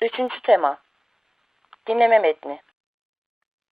Üçüncü tema. Dinleme metni.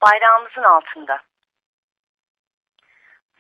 Bayrağımızın altında.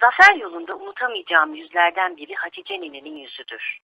Zafer yolunda unutamayacağım yüzlerden biri Hatice ninenin yüzüdür.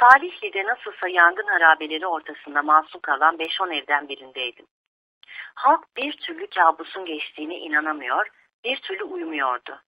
Salihli'de nasılsa yangın harabeleri ortasında masum kalan 5-10 evden birindeydim. Halk bir türlü kabusun geçtiğine inanamıyor, bir türlü uyumuyordu.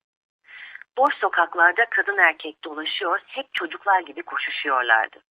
Boş sokaklarda kadın erkek dolaşıyor, hep çocuklar gibi koşuşuyorlardı.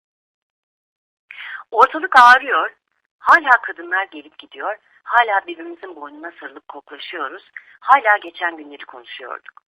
Ortalık ağrıyor, hala kadınlar gelip gidiyor, hala birbirimizin boynuna sarılıp koklaşıyoruz, hala geçen günleri konuşuyorduk.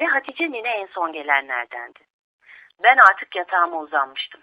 Ve Hatice nine en son gelenlerdendi. Ben artık yatağıma uzanmıştım.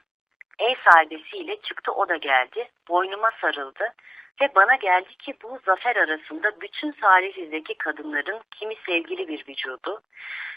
Ev sahibesiyle çıktı o da geldi, boynuma sarıldı ve bana geldi ki bu zafer arasında bütün Salihli'deki kadınların kimi sevgili bir vücudu,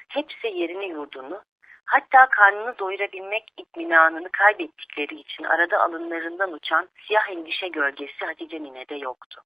hepsi yerini yurdunu, hatta karnını doyurabilmek itminanını kaybettikleri için arada alınlarından uçan siyah endişe gölgesi Hatice Nine'de yoktu.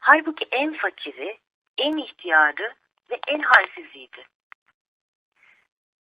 Halbuki en fakiri, en ihtiyarı ve en halsiziydi.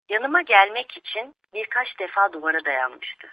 Yanıma gelmek için birkaç defa duvara dayanmıştı.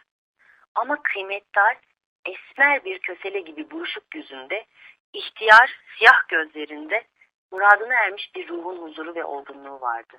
Ama kıymetdar, esmer bir kösele gibi buruşuk yüzünde, ihtiyar, siyah gözlerinde muradına ermiş bir ruhun huzuru ve olgunluğu vardı.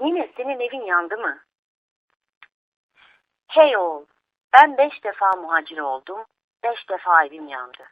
Nine senin evin yandı mı? Hey oğul, ben beş defa muhacir oldum, beş defa evim yandı.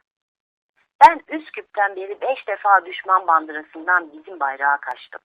Ben Üsküp'ten beri beş defa düşman bandırasından bizim bayrağa kaçtım.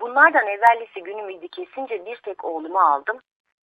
Bunlardan evvelisi günüm idi kesince bir tek oğlumu aldım,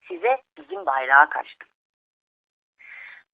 size bizim bayrağa kaçtım.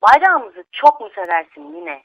Bayrağımızı çok mu seversin yine?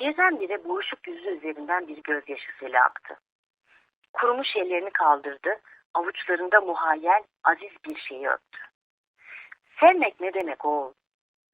Birdenbire buruşuk yüzü üzerinden bir gözyaşı seli aktı. Kurumuş ellerini kaldırdı, avuçlarında muhayyel, aziz bir şeyi öptü. Sevmek ne demek oğul?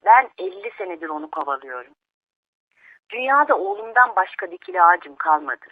Ben 50 senedir onu kovalıyorum. Dünyada oğlumdan başka dikili ağacım kalmadı.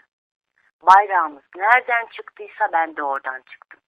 Bayrağımız nereden çıktıysa ben de oradan çıktım.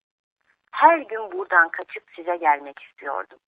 Her gün buradan kaçıp size gelmek istiyordum.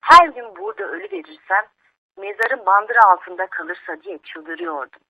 Her gün burada ölü verirsem mezarın bandıra altında kalırsa diye çıldırıyordum.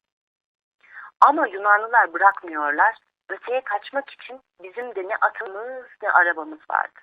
Ama Yunanlılar bırakmıyorlar, öteye kaçmak için bizim de ne atımız ne arabamız vardı.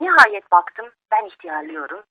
Nihayet baktım ben ihtiyarlıyorum,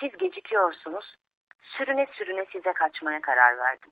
siz gecikiyorsunuz, sürüne sürüne size kaçmaya karar verdim.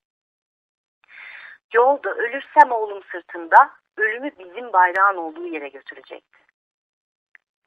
Yolda ölürsem oğlum sırtında, ölümü bizim bayrağın olduğu yere götürecekti.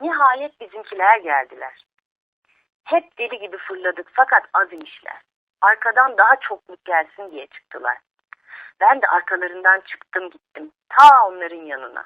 Nihayet bizimkiler geldiler. Hep deli gibi fırladık fakat az inişler. Arkadan daha çokluk gelsin diye çıktılar. Ben de arkalarından çıktım gittim. Ta onların yanına.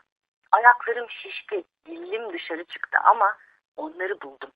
Ayaklarım şişti, dilim dışarı çıktı ama onları buldum.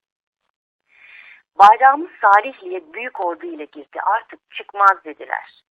Bayrağımız Salihli'ye büyük ordu ile girdi. Artık çıkmaz dediler.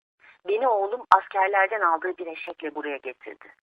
Beni oğlum askerlerden aldığı bir eşekle buraya getirdi.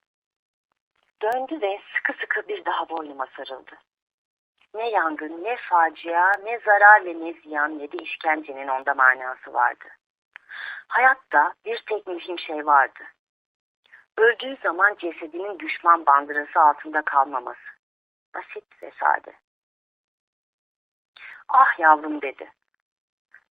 Döndü ve sıkı sıkı bir daha boynuma sarıldı. Ne yangın, ne facia, ne zarar ve ne ziyan ne de işkencenin onda manası vardı. Hayatta bir tek mühim şey vardı. Öldüğü zaman cesedinin düşman bandırası altında kalmaması. Basit ve sade. Ah yavrum dedi.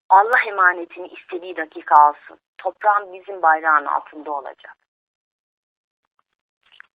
Allah emanetini istediği dakika alsın. Toprağın bizim bayrağın altında olacak.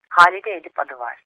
Halide Edip adı var.